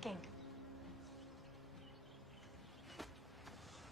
packing.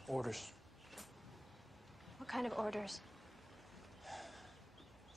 Orders. What kind of orders?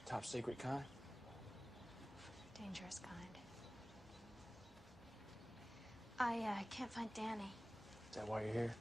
Top secret kind. Dangerous kind. I uh, can't find Danny. Is that why you're here?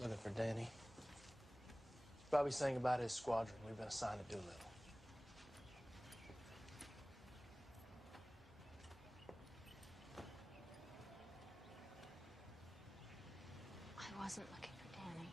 Looking for Danny. He's probably saying about his squadron. We've been assigned to Doolittle. I wasn't looking for Danny.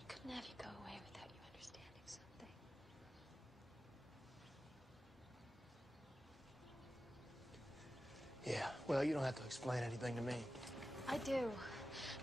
I couldn't have you go away without you understanding something. Yeah, well, you don't have to explain anything to me. I do.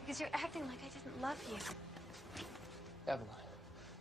Because you're acting like I didn't love you. Evelyn,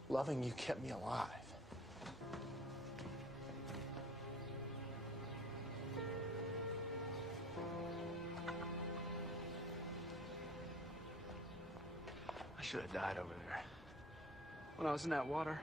loving you kept me alive. Should have died over there. When I was in that water,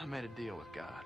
I made a deal with God.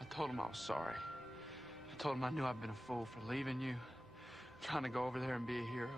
I told him I was sorry. I told him I knew I'd been a fool for leaving you, trying to go over there and be a hero.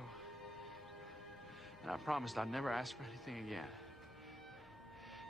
And I promised I'd never ask for anything again.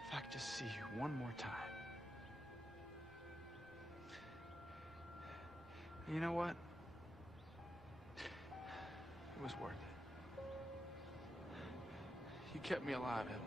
If I could just see you one more time. And you know what? It was worth it. You kept me alive, Evelyn.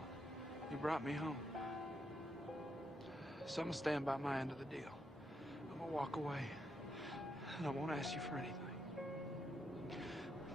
You brought me home. So I'm gonna stand by my end of the deal. I'm gonna walk away. And I won't ask you for anything.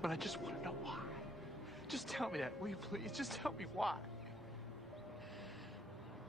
But I just want to know why. Just tell me that, will you please? Just tell me why.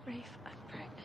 Rafe, I'm pregnant.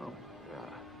Oh my God.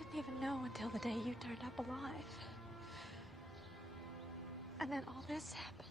Didn't even know until the day you turned up alive. And then all this happened.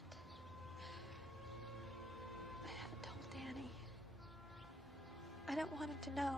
I haven't told Danny. I don't want him to know.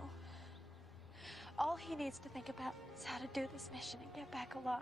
All he needs to think about is how to do this mission and get back alive.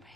Rafe,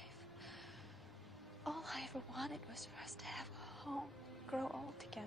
all I ever wanted was for us to have a home, grow old together.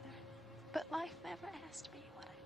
But life never asked me what I.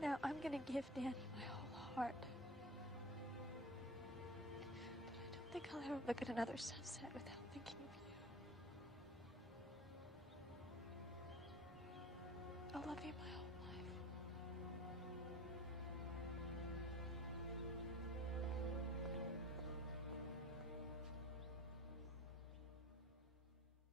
Now I'm gonna give Danny my whole heart. But I don't think I'll ever look at another sunset without thinking of you. I'll love you my whole